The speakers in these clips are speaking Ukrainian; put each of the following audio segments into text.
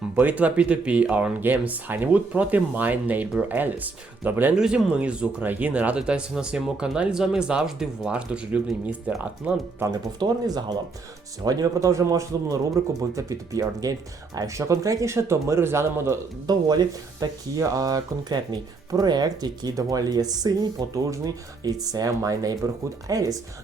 Битва P2P Iron Games Honeywood проти My Neighbor Alice. Добрий день, друзі, ми з України. Радуйтеся на своєму каналі. З вами завжди ваш дружелюбний містер Атлант та неповторний загалом. Сьогодні ми продовжуємо нашу рубрику Битва P2P Iron Games. А якщо конкретніше, то ми розглянемо доволі такий а, конкретний проект, який доволі є сильний, потужний, і це My Neighborhood Alice.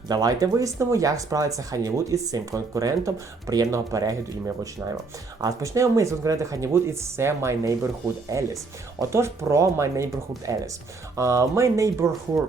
Давайте вияснимо, як справиться Ханівуд із цим конкурентом. Приємного перегляду, і ми починаємо. А почнемо ми з конкурента Ханівуд, і це My Neighborhood Alice. Отож, про My Neighborhood Alice. А, My Neighborhood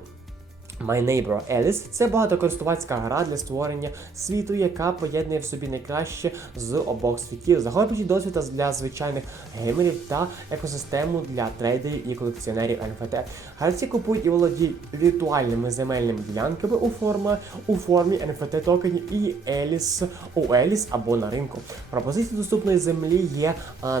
My Neighbor Alice це багатокористувацька гра для створення світу, яка поєднує в собі найкраще з обох світів, захоплюючи досвід для звичайних геймерів та екосистему для трейдерів і колекціонерів NFT. Гравці купують і володіють віртуальними земельними ділянками у формі, у формі NFT токенів і Alice у Alice або на ринку. Пропозиція доступної землі є а,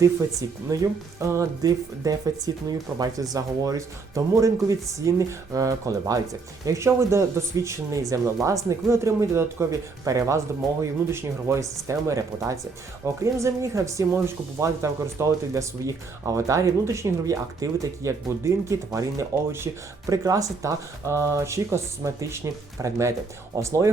дефіцитною, а, деф, дефіцитною, пробачте, заговорюсь, тому ринкові ціни е, коливаються. Якщо ви досвідчений землевласник, ви отримуєте додаткові переваги з допомогою внутрішньої ігрової системи репутації. Окрім землі, гравці можуть купувати та використовувати для своїх аватарів внутрішні ігрові активи, такі як будинки, тваринні овочі, прикраси та а, чи косметичні предмети. Основною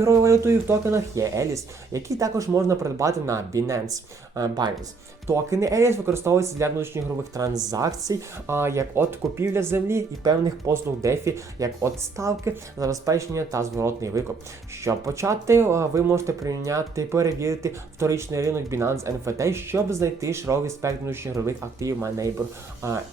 ігровою валютою в токенах є Еліс, які також можна придбати на Binance. е, Binance. Токени Еліс використовуються для внутрішньоігрових транзакцій, а, як от купівля землі і певних послуг DeFi, як от ставки, забезпечення та зворотний викуп. Щоб почати, ви можете прийняти, перевірити вторичний ринок Binance NFT, щоб знайти широкий спектр внутрішньоігрових активів MyNeighbor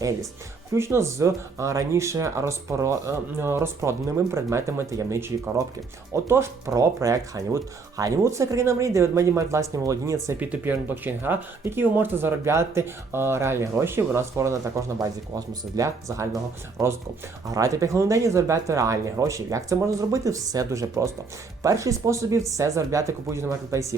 Еліс. Включно з раніше розпоро... е, розпроданими предметами таємничої коробки. Отож, про проект Honeywood. Honeywood – це країна мрій, де ведмеді мають власні володіння, це P2P блокчейн гра, в якій ви можете заробляти реальні гроші. Вона створена також на базі космосу для загального розвитку. Грайте 5 хвилин день і заробляти реальні гроші. Як це можна зробити? Все дуже просто. Перший способів це заробляти купуючи на маркетплейсі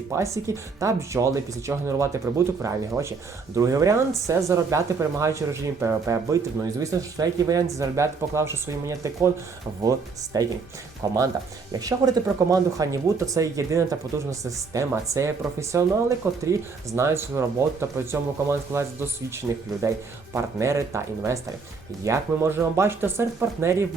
пасіки та бджоли, після чого генерувати прибуток в реальні гроші. Другий варіант це заробляти перемагаючи в режимі PvP битв. Ну і звісно ж третій варіант заробляти, поклавши свої монети кон в стейкінг. Команда. Якщо говорити про команду Honeywood, то це єдина та потужна система. Це професіонали, котрі знають свою роботу та при цьому команда складається з досвідчених людей, партнери та інвестори. Як ми можемо бачити, серед партнерів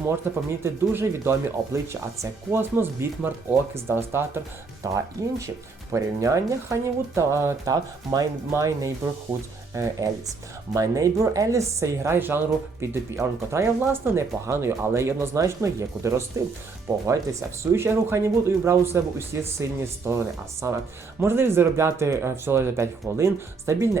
можна помітити дуже відомі обличчя, а це Космос, Бітмарт, Окіс, Devastation та інші. Порівняння Honeywood та, та My, My Neighborhood е, Alice. My Neighbor Alice це гра із жанру P2P, Орн, котра є власне непоганою, але й однозначно є куди рости. Погодьтеся, в свою чергу Honeywood увібрав у себе усі сильні сторони, а саме можливість заробляти е, всього за 5 хвилин, стабільна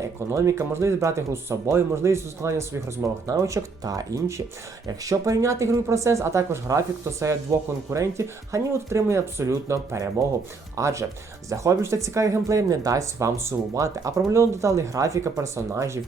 економіка, можливість брати гру з собою, можливість установлення своїх розмовних навичок та інші. Якщо порівняти ігровий процес, а також графік, то серед двох конкурентів Honeywood отримує абсолютно перемогу. Адже захоплюючи та цікавий геймплей не дасть вам сумувати, а проблемно деталі графіка, персонажів,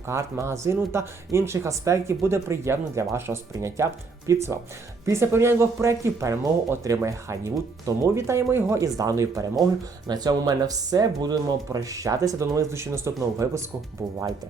карт, магазину та інших аспектів буде приємно для вашого сприйняття підсвав. Після порівняння двох проєктів перемогу отримає Ханівуд, тому вітаємо його із даною перемогою. На цьому в мене все. Будемо прощатися до нових зустрічей наступного випуску. Бувайте!